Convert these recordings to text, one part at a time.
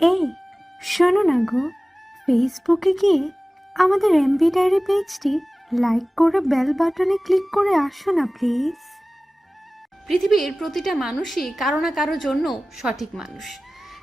এই, শোনো না গো। ফেসবুকে গিয়ে আমাদের এমবি ডায়েরি পেজটি লাইক করে বেল বাটনে ক্লিক করে আসো না প্লিজ পৃথিবীর প্রতিটা মানুষই কারও না কারও জন্য সঠিক মানুষ।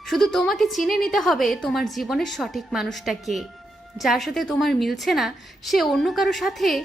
শুধু তোমাকে চিনে নিতে হবে তোমার জীবনের সঠিক মানুষটা কে। যার সাথে তোমার মিলছে না, সে অন্য কারও সাথে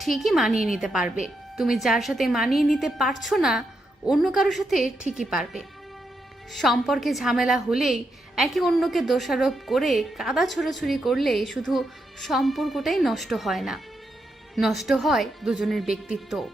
ঠিকই মানিয়ে নিতে পারবে। তুমি যার সাথে মানিয়ে নিতে পারছ না, অন্য কারোর সাথে ঠিকই পারবে। সম্পর্কে ঝামেলা হলেই একে অন্যকে দোষারোপ করে কাদা ছোড়াছুড়ি করলে শুধু সম্পর্কটাই নষ্ট হয় না। নষ্ট হয় দুজনের ব্যক্তিত্ব।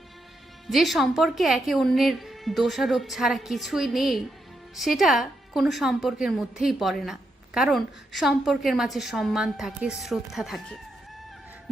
যে সম্পর্কে একে অন্যের দোষারোপ ছাড়া কিছুই নেই, সেটা কোনো সম্পর্কের মধ্যেই পড়ে না। কারণ সম্পর্কের মাঝে সম্মান থাকে, শ্রদ্ধা থাকে।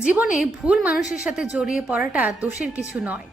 জীবনে ভুল মানুষের সাথে জড়িয়ে পড়াটা দোষের কিছু নয়।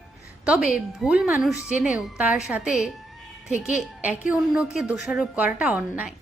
তবে ভুল মানুষ জেনেও তার সাথে থেকে একে অন্যকে দোষারোপ করাটা অন্যায়।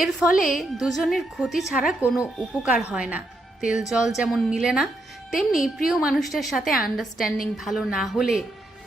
এর ফলে দুজনের ক্ষতি ছাড়া কোনো উপকার হয় না। তেল জল যেমন মিলে না, তেমনি প্রিয় মানুষটার সাথে আন্ডারস্ট্যান্ডিং ভালো না হলে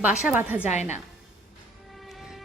বাসা বাঁধা যায় না।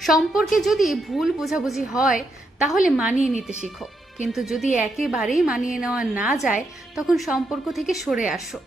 সম্পর্কে যদি ভুল বোঝাবুঝি হয়, তাহলে মানিয়ে নিতে শিখো। কিন্তু যদি একেবারেই মানিয়ে নেওয়া না যায়, তখন সম্পর্ক থেকে সরে আসো।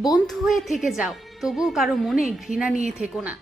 বন্ধু হয়ে থেকে যাও, তবুও কারও মনে ঘৃণা নিয়ে থেকো না।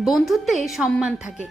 বন্ধুত্বে সম্মান থাকে,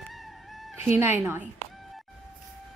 ঘৃণায় নয়।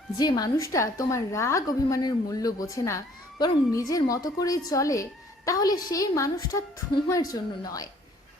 যে মানুষটা তোমার রাগ অভিমানের মূল্য বোঝে না, বরং নিজের মতো করেই চলে, তাহলে সেই মানুষটা তোমার জন্য নয়।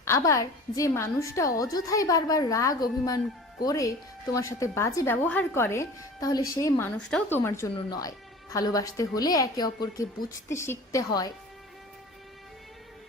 আবার যে মানুষটা অযথাই বারবার রাগ অভিমান করে তোমার সাথে বাজে ব্যবহার করে, তাহলে সেই মানুষটাও তোমার জন্য নয়। ভালোবাসতে হলে একে অপরকে বুঝতে শিখতে হয়।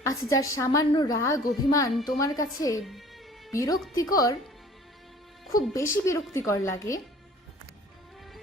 আচ্ছা যার সামান্য রাগ অভিমান তোমার কাছে বিরক্তিকর, খুব বেশি বিরক্তিকর লাগে।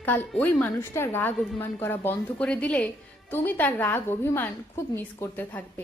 কাল ওই মানুষটা রাগ অভিমান করা বন্ধ করে দিলে তুমি তার রাগ অভিমান খুব মিস করতে থাকবে।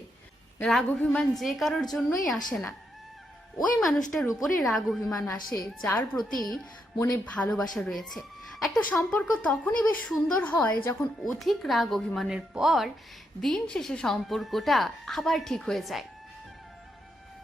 রাগ অভিমান যে কারোর জন্যই আসে না। ওই মানুষটার উপরে রাগ অভিমান আসে, যার প্রতি মনে ভালোবাসা রয়েছে। একটা সম্পর্ক তখনই বেশ সুন্দর হয় যখন অধিক রাগ অভিমানের পর দিন শেষে সম্পর্কটা আবার ঠিক হয়ে যায়।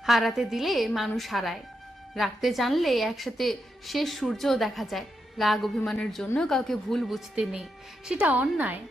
হারাতে দিলে মানুষ হারায়। রাখতে জানলে একসাথে শেষ সূর্যও দেখা যায়। রাগ অভিমানের জন্য কাউকে ভুল বুঝতে নেই। সেটা অন্যায়।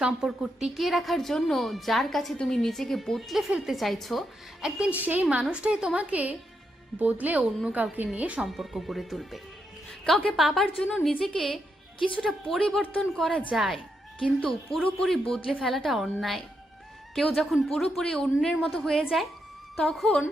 সম্পর্ক টিকিয়ে রাখার জন্য যার কাছে তুমি নিজেকে বদলে ফেলতে চাইছো, একদিন সেই মানুষটাই তোমাকে বদলে অন্য কাউকে নিয়ে সম্পর্ক গড়ে তুলবে। কাউকে পাবার জন্য নিজেকে কিছুটা পরিবর্তন করা যায়, কিন্তু পুরোপুরি বদলে ফেলাটা অন্যায়। কেউ যখন পুরোপুরি অন্যের মতো হয়ে যায়, তখন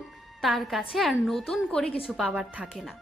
তার কাছে আর নতুন করে কিছু পাওয়ার থাকে না।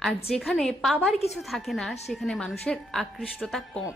আর যেখানে পাবার কিছু থাকে না, সেখানে মানুষের আকৃষ্টতা কম।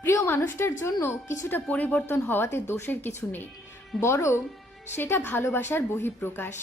প্রিয় মানুষটার জন্য কিছুটা পরিবর্তন হওয়াতে দোষের কিছু নেই। বরং সেটা ভালোবাসার বহিঃপ্রকাশ।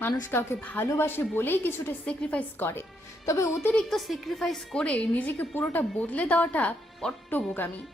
মানুষ কাউকে ভালোবাসে বলেই কিছুটা স্যাক্রিফাইস করে। তবে অতিরিক্ত স্যাক্রিফাইস করে নিজেকে পুরোটা বদলে দেওয়াটা পট্ট বোকামি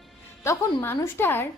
তখন মানুষটার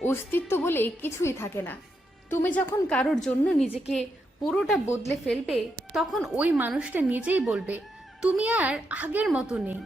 অস্তিত্ব বলে কিছুই থাকে না। তুমি যখন কারোর জন্য নিজেকে পুরোটা বদলে ফেলবে, তখন ওই মানুষটা নিজেই বলবে, তুমি আর আগের মতো নেই।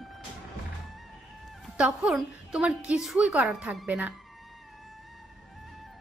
তখন তোমার কিছুই করার থাকবে না।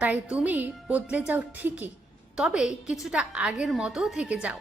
তাই তুমি বদলে যাও ঠিকই, তবে কিছুটা আগের মতো থেকে যাও।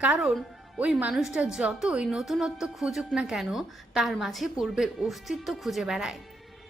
কারণ ওই মানুষটা যতই নতুনত্ব খুঁজুক না কেন, তার মাঝে পূর্বের অস্তিত্ব খুঁজে বেড়ায়।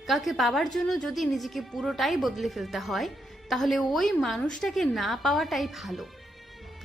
কাউকে পাওয়ার জন্য যদি নিজেকে পুরোটাই বদলে ফেলতে হয় তাহলে ওই মানুষটাকে না পাওয়াটাই ভালো।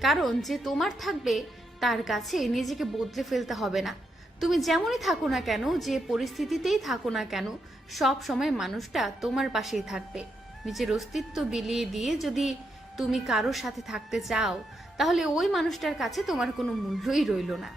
কারণ যে তোমার থাকবে, তার কাছে নিজেকে বদলে ফেলতে হবে না। তুমি যেমনই থাকো না কেন, যে পরিস্থিতিতেই থাকো না কেন, সব সময় মানুষটা তোমার পাশেই থাকবে। নিজের অস্তিত্ব বিলিয়ে দিয়ে যদি তুমি কারোর সাথে থাকতে চাও, তাহলে ওই মানুষটার কাছে তোমার কোনো মূল্যই রইল না।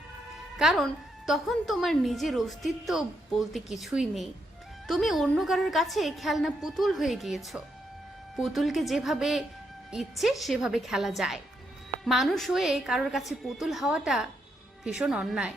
কারণ তখন তোমার নিজের অস্তিত্ব বলতে কিছুই নেই। তুমি অন্য কারোর কাছে খেলনা পুতুল হয়ে গিয়েছো। পুতুলকে যেভাবে ইচ্ছে সেভাবে খেলা যায়। মানুষ হয়ে কারোর কাছে পুতুল হওয়াটা ভীষণ অন্যায়।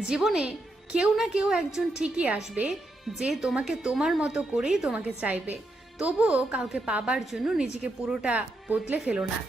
জীবনে কেউ না কেউ একজন ঠিকই আসবে যে তোমাকে তোমার মতো করেই তোমাকে চাইবে। তবুও কাউকে পাবার জন্য নিজেকে পুরোটা বদলে ফেলো না।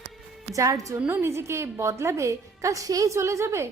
যার জন্য নিজেকে বদলাবে, কাল সেই চলে যাবে।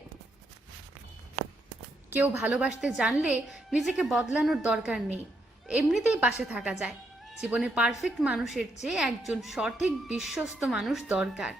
কেউ ভালোবাসতে জানলে নিজেকে বদলানোর দরকার নেই। এমনিতেই পাশে থাকা যায়। জীবনে পারফেক্ট মানুষের চেয়ে একজন সঠিক, বিশ্বস্ত মানুষ দরকার।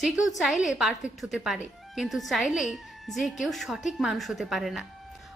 যে কেউ চাইলে পারফেক্ট হতে পারে, কিন্তু চাইলেই যে কেউ সঠিক মানুষ হতে পারে না।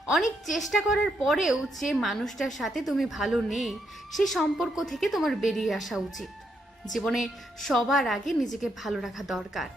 অনেক চেষ্টা করার পরেও যে মানুষটার সাথে তুমি ভালো নেই, সে সম্পর্ক থেকে তোমার বেরিয়ে আসা উচিত। জীবনে সবার আগে নিজেকে ভালো রাখা দরকার।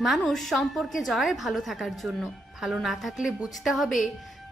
মানুষ সম্পর্কে জড়ায় ভালো থাকার জন্য, ভালো না থাকলে বুঝতে হবে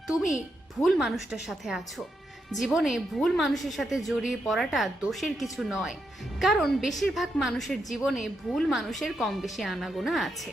তুমি ভুল মানুষটার সাথে আছো। জীবনে ভুল মানুষের সাথে জড়িয়ে পড়াটা দোষের কিছু নয়, কারণ বেশিরভাগ মানুষের জীবনে ভুল মানুষের কম বেশি আনাগোনা আছে।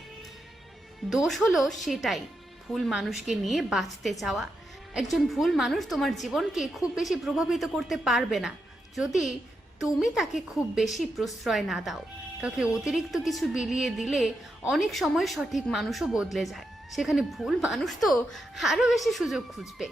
দোষ হলো সেটাই, ভুল মানুষকে নিয়ে বাঁচতে চাওয়া। একজন ভুল মানুষ তোমার জীবনকে খুব বেশি প্রভাবিত করতে পারবে না। যদি তুমি তাকে খুব বেশি প্রশ্রয় না দাও কাউকে অতিরিক্ত কিছু বিলিয়ে দিলে অনেক সময় সঠিক মানুষও বদলে যায়। সেখানে ভুল মানুষ তো আরও বেশি সুযোগ খুঁজবে।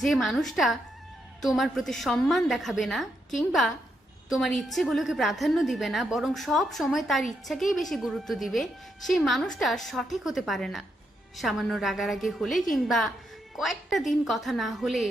যে মানুষটা তোমার প্রতি সম্মান দেখাবে না, কিংবা তোমার ইচ্ছেগুলোকে প্রাধান্য দিবে না, বরং সব সময় তার ইচ্ছাকেই বেশি গুরুত্ব দিবে, সেই মানুষটা সঠিক হতে পারে না। সামান্য রাগারাগি হলে কিংবা কয়েকটা দিন কথা না হলে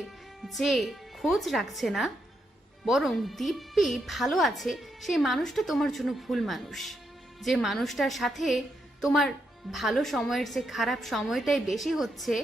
যে খোঁজ রাখছে না, বরং দিব্যি ভালো আছে, সেই মানুষটা তোমার জন্য ভুল মানুষ। যে মানুষটার সাথে তোমার ভালো সময়ের চেয়ে খারাপ সময়টাই বেশি হচ্ছে,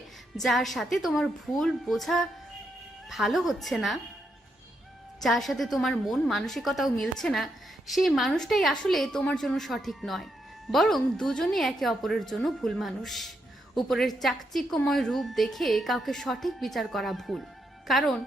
যার সাথে তোমার ভুল বোঝা ভালো হচ্ছে না। যার সাথে তোমার মন মানসিকতাও মিলছে না, সেই মানুষটাই আসলে তোমার জন্য সঠিক নয়। বরং দুজনে একে অপরের জন্য ভুল মানুষ। উপরের চাকচিক্যময় রূপ দেখে কাউকে সঠিক বিচার করা ভুল। কারণ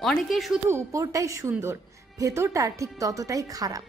অনেকের শুধু উপরটাই সুন্দর, ভেতরটা ঠিক ততটাই খারাপ।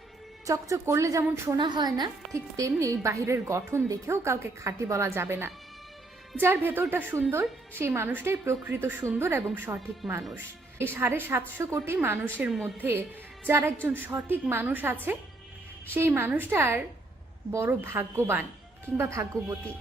চকচক করলে যেমন শোনা হয় না, ঠিক তেমনি বাহিরের গঠন দেখেও কাউকে খাঁটি বলা যাবে না। যার ভেতরটা সুন্দর, সেই মানুষটাই প্রকৃত সুন্দর এবং সঠিক মানুষ। এই সাড়ে সাতশো কোটি মানুষের মধ্যে যার একজন সঠিক মানুষ আছে, সেই মানুষটার বড় ভাগ্যবান কিংবা ভাগ্যবতী।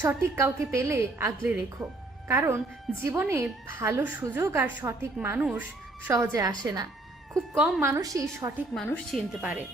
সঠিক কাউকে পেলে আগলে রেখো, কারণ জীবনে ভালো সুযোগ আর সঠিক মানুষ সহজে আসে না। খুব কম মানুষই সঠিক মানুষ চিনতে পারে।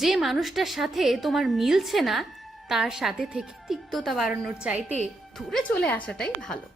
যে মানুষটার সাথে তোমার মিলছে না তার সাথে থেকে তিক্ততা বাড়ানোর চাইতে দূরে চলে আসাটাই ভালো।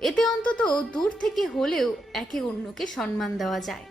এতে অন্তত দূর থেকে হলেও একে অন্যকে সম্মান দেওয়া যায়।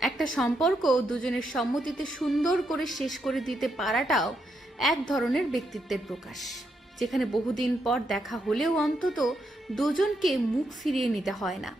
একটা সম্পর্ক দুজনের সম্মতিতে সুন্দর করে শেষ করে দিতে পারাটাও এক ধরনের ব্যক্তিত্বের প্রকাশ। যেখানে বহুদিন পর দেখা হলেও অন্তত দুজনকে মুখ ফিরিয়ে নিতে হয় না।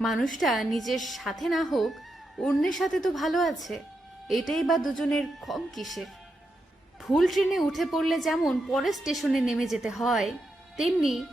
মানুষটা নিজের সাথে না হোক, অন্যের সাথে তো ভালো আছে। এটাই বা দুজনের কম কিসের? ভুল ট্রেনে উঠে পড়লে যেমন পরের স্টেশনে নেমে যেতে হয়, তেমনি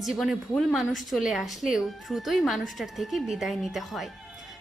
জীবনে ভুল মানুষ চলে আসলেও দ্রুতই মানুষটার থেকে বিদায় নিতে হয়।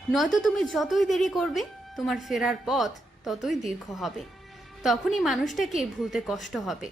নয়তো তুমি যতই দেরি করবে, তোমার ফেরার পথ ততই দীর্ঘ হবে। তখনই মানুষটাকে ভুলতে কষ্ট হবে।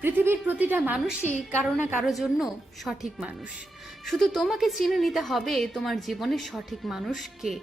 পৃথিবীর প্রতিটা মানুষই কারও না কারও জন্য সঠিক মানুষ। শুধু তোমাকে চিনে নিতে হবে তোমার জীবনের সঠিক মানুষ কে।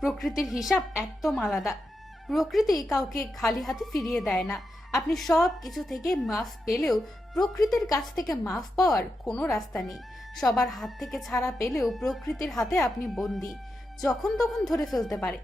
প্রকৃতির হিসাব একদম আলাদা। প্রকৃতি কাউকে খালি হাতে ফিরিয়ে দেয় না। আপনি সব কিছু থেকে মাফ পেলেও, প্রকৃতির কাছ থেকে মাফ পাওয়ার কোনো রাস্তা নেই। সবার হাত থেকে ছাড়া পেলেও প্রকৃতির হাতে আপনি বন্দি, যখন তখন ধরে ফেলতে পারে।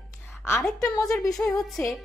আরেকটা মজার বিষয় হচ্ছে,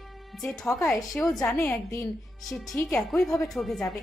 যে ঠকায় সেও জানে একদিন সে ঠিক একইভাবে ঠকে যাবে।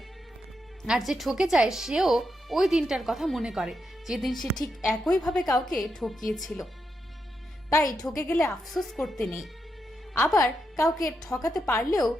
আর যে ঠকে যায়, সেও ওই দিনটার কথা মনে করে, যেদিন সে ঠিক একইভাবে কাউকে ঠকিয়েছিল। তাই ঠকে গেলে আফসোস করতে নেই। আবার কাউকে ঠকাতে পারলেও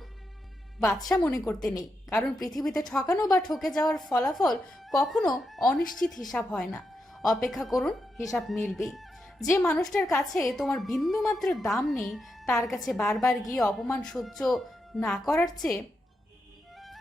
বাদশা মনে করতে নেই, কারণ পৃথিবীতে ঠকানো বা ঠকে যাওয়ার ফলাফল কখনো অনিশ্চিত হিসাব হয় না। অপেক্ষা করুন, হিসাব মিলবেই। যে মানুষটার কাছে তোমার বিন্দুমাত্র দাম নেই, তার কাছে বারবার গিয়ে অপমান সহ্য না করার চেয়ে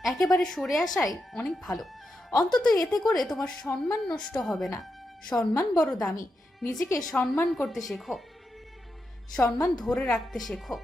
একেবারে সরে আসাই অনেক ভালো। অন্তত এতে করে তোমার সম্মান নষ্ট হবে না। সম্মান বড় দামি। নিজেকে সম্মান করতে শেখো। সম্মান ধরে রাখতে শেখো।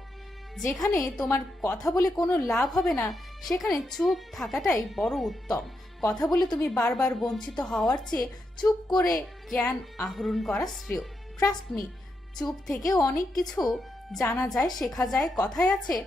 যেখানে তোমার কথা বলে কোনো লাভ হবে না, সেখানে চুপ থাকাটাই বড় উত্তম। কথা বলে তুমি বারবার বঞ্চিত হওয়ার চেয়ে চুপ করে জ্ঞান আহরণ করা শ্রেয়। ট্রাস্ট মি চুপ থেকেও অনেক কিছু জানা যায়, শেখা যায়। কথায় আছে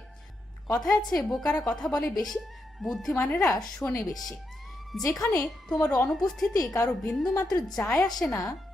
কথায় আছে, বোকারা কথা বলে বেশি, বুদ্ধিমানেরা শোনে বেশি। যেখানে তোমার অনুপস্থিতি কারও বিন্দুমাত্র যায় আসে না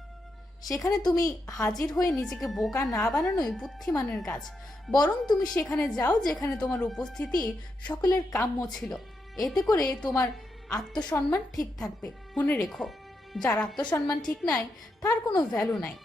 সেখানে তুমি হাজির হয়ে নিজেকে বোকা না বানানোই বুদ্ধিমানের কাজ। বরং তুমি সেখানে যাও যেখানে তোমার উপস্থিতি সকলের কাম্য ছিল। এতে করে তোমার আত্মসম্মান ঠিক থাকবে। মনে রেখো, যার আত্মসম্মান ঠিক নাই, তার কোনো ভ্যালু নাই।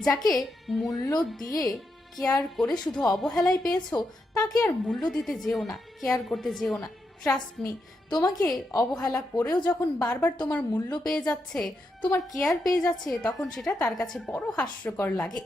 যাকে মূল্য দিয়ে কেয়ার করে শুধু অবহেলাই পেয়েছ, তাকে আর মূল্য দিতে যেও না কেয়ার করতে যেও না। ট্রাস্ট মি তোমাকে অবহেলা করেও যখন বারবার তোমার মূল্য পেয়ে যাচ্ছে, তোমার কেয়ার পেয়ে যাচ্ছে, তখন সেটা তার কাছে বড় হাস্যকর লাগে।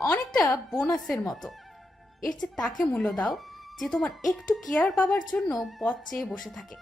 অনেকটা বোনাসের মতো। এর চেয়ে তাকে মূল্য দাও যে তোমার একটু কেয়ার পাবার জন্য পথ চেয়ে বসে থাকে।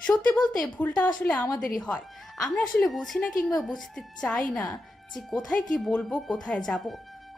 সত্যি বলতে ভুলটা আসলে আমাদেরই হয়। আমরা আসলে বুঝি না কিংবা বুঝতে চাই না যে কোথায় কি বলব, কোথায় যাব।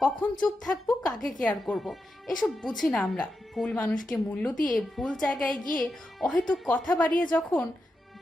কখন চুপ থাকব, কাকে কেয়ার করব। এসব বুঝি না আমরা ভুল মানুষকে মূল্য দিয়ে ভুল জায়গায় গিয়ে হয়তো কথা বাড়িয়ে যখন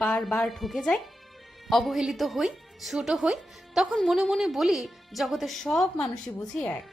বারবার ঠকে যাই, অবহেলিত হই, ছোট হই, তখন মনে মনে বলি, জগতের সব মানুষই বুঝি এক